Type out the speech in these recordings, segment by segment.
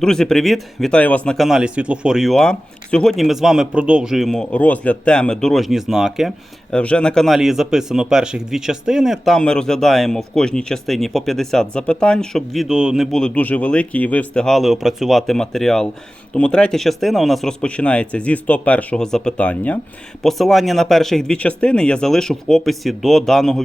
Друзі, привіт! Вітаю вас на каналі Світлофор.ua. Сьогодні ми з вами продовжуємо розгляд теми дорожні знаки. Е, Вже на каналі є записано перших дві частини. Там ми розглядаємо в кожній частині по 50 запитань, щоб відео не були дуже великі і ви встигали опрацювати матеріал. Тому третя частина у нас розпочинається зі 101 запитання. Посилання на перших дві частини я залишу в описі до даного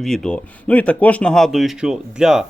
відео. Ну і також нагадую, що для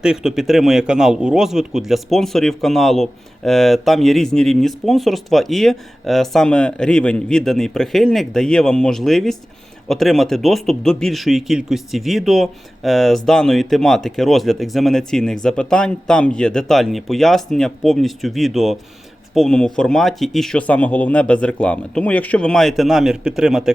тих, хто підтримує канал у розвитку, для спонсорів каналу. Е, Там є різні рівні спонсорства, і е, саме рівень відданий прихильник дає вам можливість отримати доступ до більшої кількості відео е, з даної тематики розгляд екзаменаційних запитань. Там є детальні пояснення, повністю відео в повному форматі і, що саме головне, без реклами. Тому, якщо ви маєте намір підтримати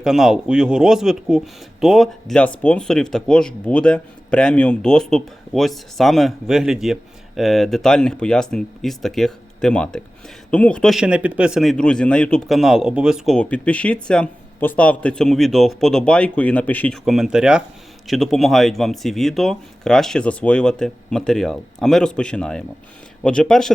канал у його розвитку, то для спонсорів також буде преміум доступ, ось саме в вигляді е, детальних пояснень із таких тематик. Тому, хто ще не підписаний, друзі, на YouTube канал, обов'язково підпишіться, поставте цьому відео вподобайку і напишіть в коментарях, чи допомагають вам ці відео краще засвоювати матеріал. А ми розпочинаємо. Отже, перше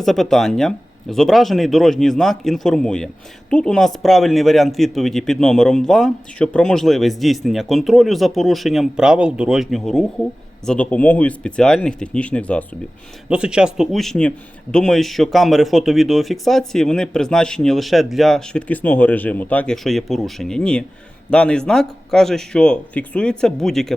запитання. Зображений дорожній знак інформує. Тут у нас правильний варіант відповіді під номером 2, що про можливе здійснення контролю за порушенням правил дорожнього руху за допомогою спеціальних технічних засобів. Досить часто учні думають, що камери фото-відеофіксації вони призначені лише для швидкісного режиму, так, якщо є порушення. Ні. Даний знак каже, що фіксується будь-яке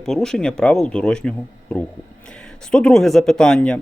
порушення правил дорожнього руху. 102 запитання.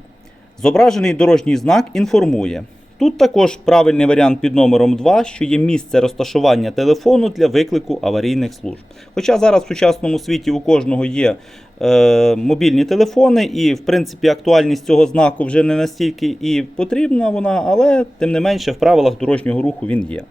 Зображений дорожній знак інформує. Тут також правильний варіант під номером 2, що є місце розташування телефону для виклику аварійних служб. Хоча зараз в сучасному світі у кожного є е, мобільні телефони, і в принципі актуальність цього знаку вже не настільки і потрібна вона, але тим не менше в правилах дорожнього руху він є.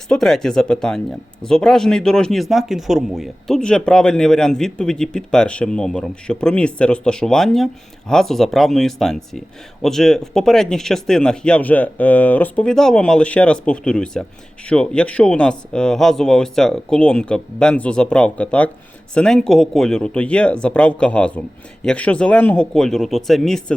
103 запитання. Зображений дорожній знак інформує. Тут вже правильний варіант відповіді під першим номером, що про місце розташування газозаправної станції. Отже, в попередніх частинах я вже е, розповідав вам, але ще раз повторюся, що якщо у нас е, газова ось ця колонка, бензозаправка, так, синенького кольору, то є заправка газом. Якщо зеленого кольору, то це місце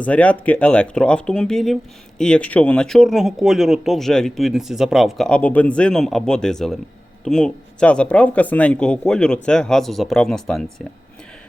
зарядки електроавтомобілів. І якщо вона чорного кольору, то вже відповідності заправка або бензином, або дизелем. Тому ця заправка синенького кольору це газозаправна станція.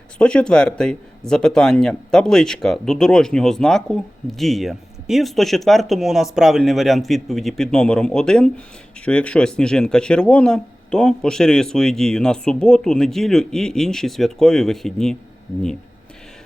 104 запитання. Табличка до дорожнього знаку діє. І в 104-му у нас правильний варіант відповіді під номером 1, що якщо сніжинка червона, то поширює свою дію на суботу, неділю і інші святкові вихідні дні.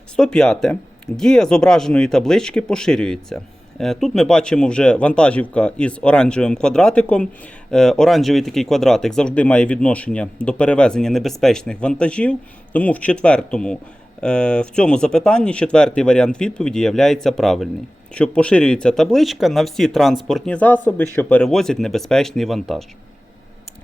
105. Дія зображеної таблички поширюється. Е, Тут ми бачимо вже вантажівка із оранжевим квадратиком. Е, Оранжевий такий квадратик завжди має відношення до перевезення небезпечних вантажів. Тому в четвертому, е, в цьому запитанні четвертий варіант відповіді є правильний. Що поширюється табличка на всі транспортні засоби, що перевозять небезпечний вантаж.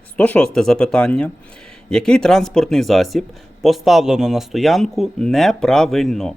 106 запитання. Який транспортний засіб поставлено на стоянку неправильно?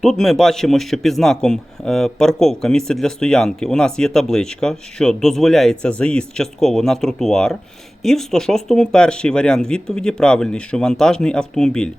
Тут ми бачимо, що під знаком е, парковка місце для стоянки у нас є табличка, що дозволяється заїзд частково на тротуар. І в 106-му перший варіант відповіді правильний, що вантажний автомобіль.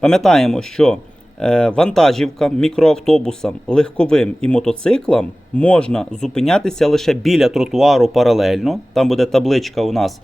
Пам'ятаємо, що е, вантажівкам, мікроавтобусам, легковим і мотоциклам можна зупинятися лише біля тротуару паралельно. Там буде табличка у нас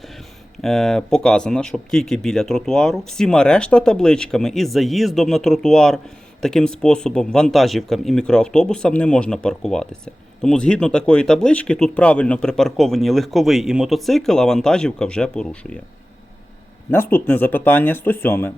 е, показана, щоб тільки біля тротуару. Всіма решта табличками із заїздом на тротуар. Таким способом вантажівкам і мікроавтобусам не можна паркуватися. Тому згідно такої таблички, тут правильно припарковані легковий і мотоцикл, а вантажівка вже порушує. Наступне запитання 107.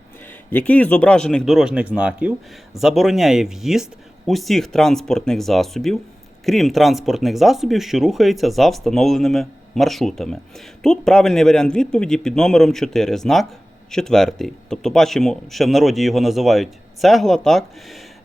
Який із зображених дорожніх знаків забороняє в'їзд усіх транспортних засобів, крім транспортних засобів, що рухаються за встановленими маршрутами? Тут правильний варіант відповіді під номером 4, знак четвертий. Тобто, бачимо, ще в народі його називають цегла. Так?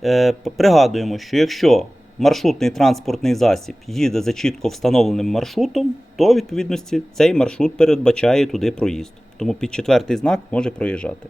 Е, пригадуємо, що якщо маршрутний транспортний засіб їде за чітко встановленим маршрутом, то відповідності цей маршрут передбачає туди проїзд. Тому під четвертий знак може проїжджати.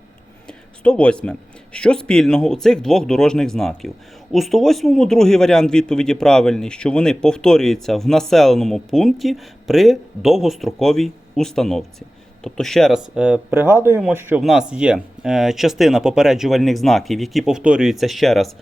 108. Що спільного у цих двох дорожніх знаків? У 108-му другий варіант відповіді правильний, що вони повторюються в населеному пункті при довгостроковій установці. Тобто, ще раз е, пригадуємо, що в нас є е, частина попереджувальних знаків, які повторюються ще раз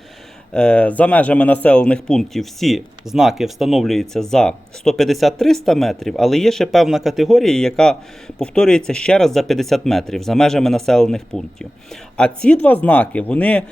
Е, За межами населених пунктів всі знаки встановлюються за 150-300 метрів, але є ще певна категорія, яка повторюється ще раз за 50 метрів за межами населених пунктів. А ці два знаки, вони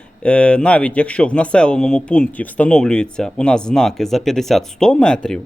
навіть якщо в населеному пункті встановлюються у нас знаки за 50-100 метрів,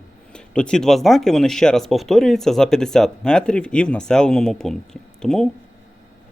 то ці два знаки вони ще раз повторюються за 50 метрів і в населеному пункті. Тому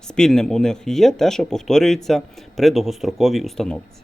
спільним у них є те, що повторюється при довгостроковій установці.